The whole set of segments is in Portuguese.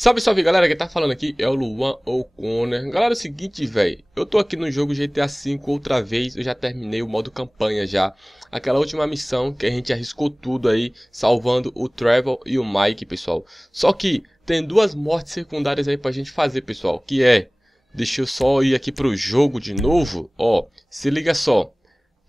Salve, salve galera, quem tá falando aqui é o Luan O'Connor. Galera, é o seguinte, velho, eu tô aqui no jogo GTA V outra vez, eu já terminei o modo campanha já. Aquela última missão que a gente arriscou tudo aí, salvando o Trevor e o Mike, pessoal. Só que tem duas mortes secundárias aí pra gente fazer, pessoal, que é... Deixa eu só ir aqui pro jogo de novo, ó, se liga só.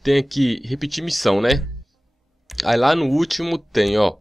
Tem aqui, repetir missão, né? Aí lá no último tem, ó.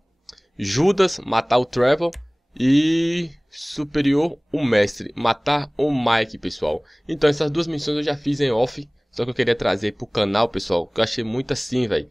Judas, matar o Trevor e superior o mestre, matar o Mike, pessoal. Então essas duas missões eu já fiz em off, só que eu queria trazer pro canal, pessoal, que eu achei muito assim, velho.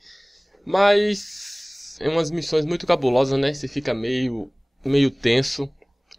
Mas é umas missões muito cabulosas, né? Você fica meio meio tenso,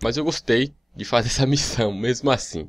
mas eu gostei de fazer essa missão, mesmo assim.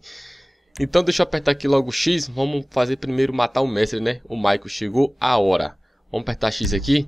Então deixa eu apertar aqui logo X, vamos fazer primeiro matar o mestre, né? O Michael chegou a hora. Vamos apertar X aqui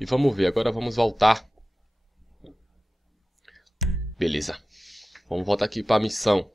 e vamos ver. Agora vamos voltar Beleza. Vamos voltar aqui pra missão.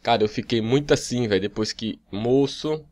Cara, eu fiquei muito assim, velho. Depois que... Moço...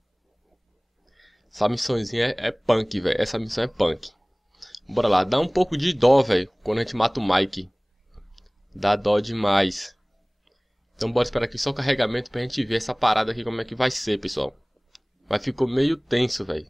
Essa missãozinha é, é punk, velho. Essa missão é punk. Bora lá. Dá um pouco de dó, velho. Quando a gente mata o Mike. Dá dó demais. Então bora esperar aqui só o carregamento pra gente ver essa parada aqui como é que vai ser, pessoal. Mas ficou meio tenso, velho.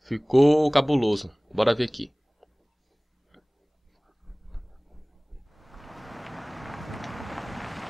Ficou cabuloso. Bora ver aqui.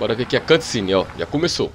Bora ver aqui a cutscene, ó. Já começou.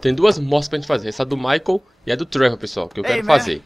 Tem duas mostras pra gente fazer. Essa do Michael e a do Trevor, pessoal, que eu quero fazer.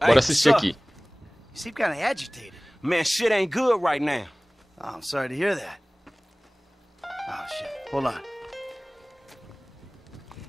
Bora assistir aqui. You seem kind of agitated. Man, shit ain't good right now. Oh, I'm sorry to hear that. Oh, shit. Hold on.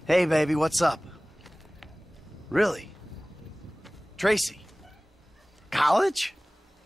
Hey, baby, what's up? Really? Tracy? College?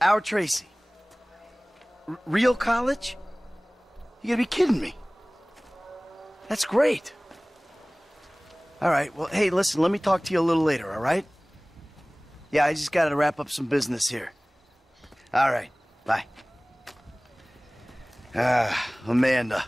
Our Tracy? R real college? You gotta be kidding me. That's great. All right, well, hey, listen, let me talk to you a little later, all right? Yeah, I just gotta wrap up some business here. All right, bye. Ah, Amanda.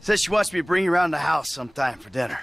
Says she wants me to bring you around the house sometime for dinner.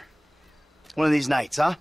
One of these nights, huh?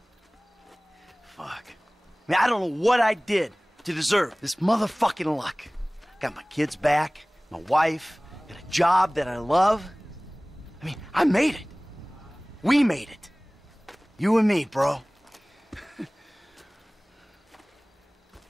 Fuck. I mean, I don't know what I did to deserve this motherfucking luck. Got my kids back, my wife, got a job that I love. I mean, I made it. We made it. You and me, bro.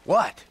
what?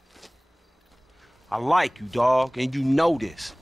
I like you, dog, and you know this.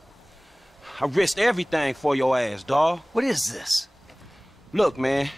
I risked everything for your ass, dog. What is this? Look, man.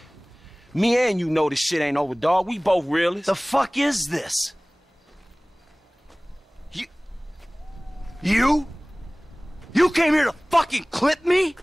Me and you know this shit ain't over, dog. We both realists. The fuck is this? You... You? You came here to fucking clip me?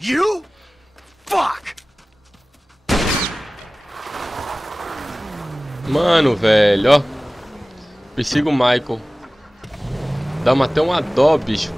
You? Fuck! Mano, velho, ó. Persiga o Michael. Dá uma, até uma dó, bicho.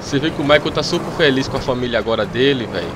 Você vê que o Michael tá super feliz com a família agora dele, velho.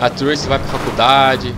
A Tracy vai pra faculdade.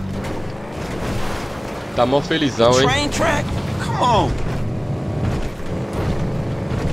Tá mó felizão, hein?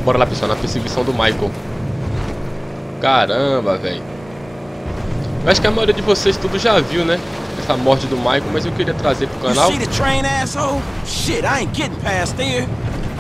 Bora lá, pessoal, na perseguição do Michael. Caramba, velho. Eu acho que a maioria de vocês tudo já viu, né? Essa morte do Michael, mas eu queria trazer pro canal.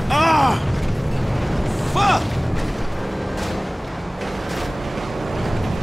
Ah!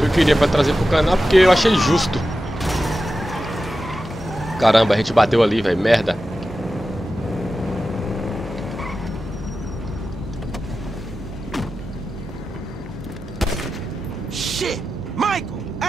Eu queria pra trazer pro canal porque eu achei justo. Caramba, a gente bateu ali, velho. Merda.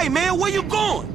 Hey man, where you going?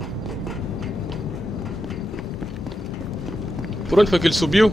Por onde foi que ele subiu?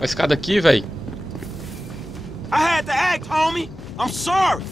A escada aqui, velho. I had to act, homie. I'm sorry.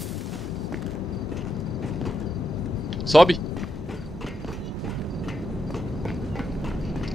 Sobe.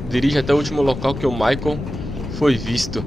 Dirige até o último local que o Michael foi visto.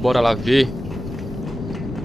Bora lá ver.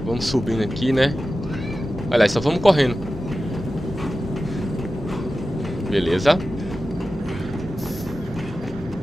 Vamos subindo aqui, né? Olha, só vamos correndo. Beleza.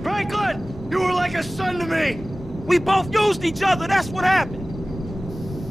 Franklin, you were like a son to me. We both used each other. That's what happened.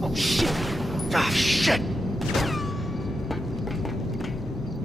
Oh shit. Ah shit.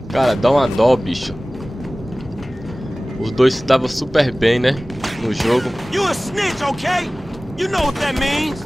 Cara, dá uma dó, bicho. Os dois se davam super bem, né? No jogo. You a snitch, okay? You know what that means.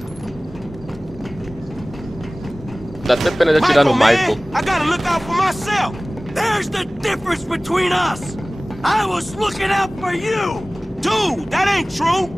Dá até pena de atirar no Michael. I gotta look out for myself. There's the difference between us. I was looking out for you. Dude, that ain't true.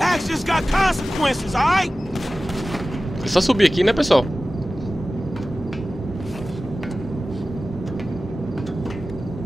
Actions got consequences, alright? É só subir aqui, né, pessoal?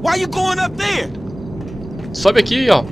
Why you going up there? Sobe aqui, ó.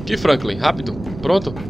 Aqui, Franklin. Rápido. Pronto.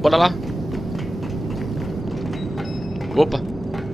Bora lá. Opa.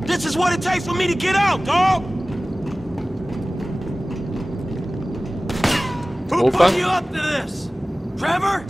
This is what it takes for me to get out, dog. Who put you up to this? Trevor?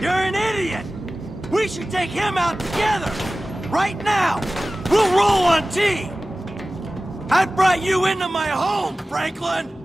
You're an idiot. We should take him out together. Right now. We'll roll on T. I brought you into my home, Franklin.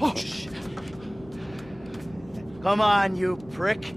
Oh, shit. Come on, you prick.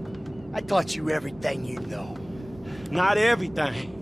I taught you everything you know. Not everything.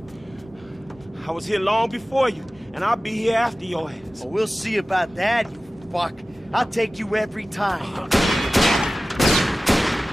I was here long before you, and I'll be here after your ass. Well, we'll see about that, you fuck. I'll take you every time.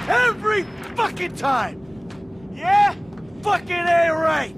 Every fucking time! Yeah? Fucking A right!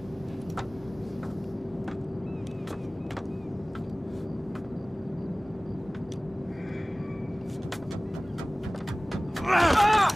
Ah!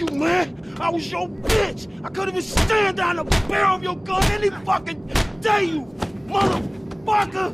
You man, I was your bitch. I couldn't even stand down the barrel of your gun any fucking day, you motherfucker.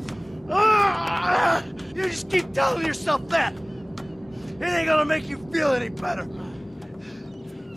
Ah! You just keep telling yourself that! It ain't gonna make you feel any better.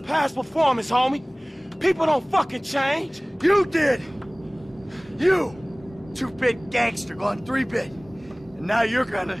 Past performance, homie. People don't fucking change. You did! You! Two-bit gangster gone three-bit. And now you're gonna...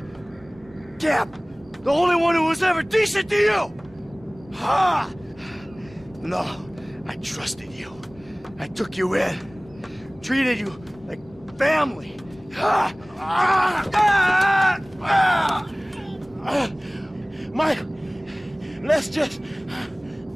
Cap! The only one who was ever decent to you! Ha! No, I trusted you. I took you in. Treated you like family. Ha! Ah! Ah! Ah! Ah, Mike, let's just...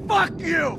Fuck you!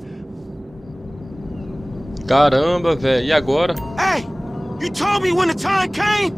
Caramba, velho. E agora? Hey, you told me when the time came.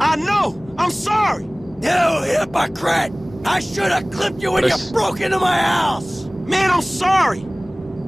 I know. I'm sorry. You hypocrite! I should have clipped you when Yes. you broke into my house! Man, I'm sorry.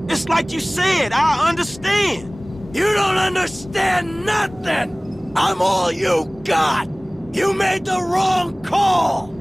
It's like you said. I understand. You don't understand nothing! I'm all you got! You made the wrong call!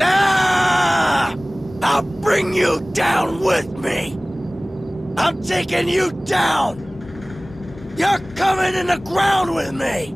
Ah! I'll bring you down with me! I'm taking you down! You're coming in the ground with me!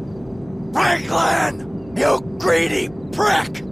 Franklin! You greedy prick!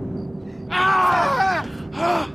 Ah! Ah,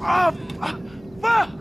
ah, fuck.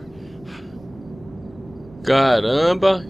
Caramba.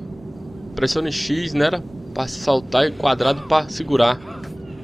Pressione X, né? Era pra saltar e quadrado pra segurar.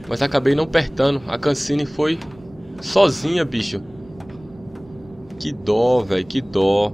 Mas acabei não apertando. A Cancine foi sozinha, bicho. Que dó, velho. Que dó.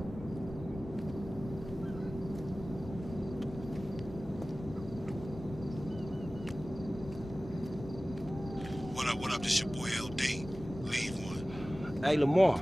What up, what up? This your boy LD. Leave one. Hey, Lamar.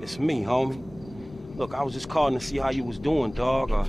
It's me, homie. Look, I was just calling to see how you was doing, dog. Or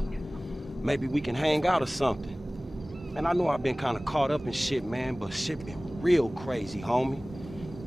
maybe we can hang out or something. And I know I've been kind of caught up in shit, man, but shit been real crazy, homie.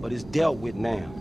But it's dealt with now.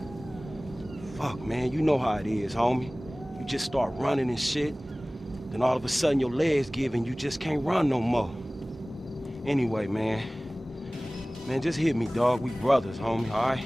Fuck, man, you know how it is, homie. You just start running and shit, then all of a sudden your legs give and you just can't run no more. Anyway, man. Man, just hit me, dog. We brothers, homie, alright?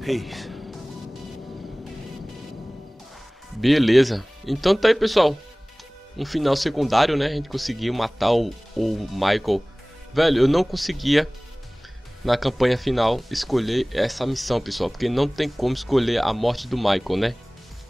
Peace. Beleza. Então tá aí, pessoal. Um final secundário, né? A gente conseguiu matar o, o Michael. Velho, eu não conseguia na campanha final escolher essa missão, pessoal, porque não tem como escolher a morte do Michael, né?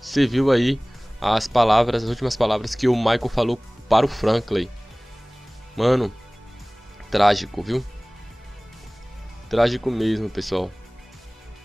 Você viu aí as palavras, as últimas palavras que o Michael falou para o Franklin. Mano, trágico, viu? Trágico mesmo, pessoal.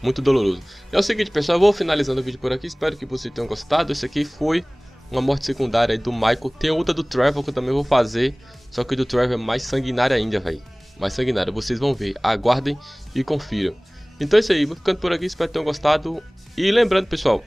Muito doloroso. É o seguinte, pessoal, eu vou finalizando o vídeo por aqui. Espero que vocês tenham gostado. Esse aqui foi uma morte secundária do Michael. Tem outra do Trevor que eu também vou fazer. Só que do Trevor é mais sanguinária ainda, velho. Mais sanguinária. Vocês vão ver. Aguardem e confiram. Então é isso aí. Vou ficando por aqui. Espero que tenham gostado. E lembrando, pessoal.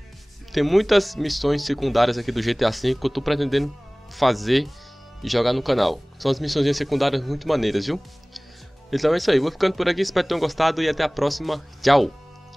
Tem muitas missões secundárias aqui do GTA V que eu tô pretendendo fazer e jogar no canal. São as missões secundárias muito maneiras, viu? Então é isso aí, vou ficando por aqui, espero que tenham gostado e até a próxima. Tchau!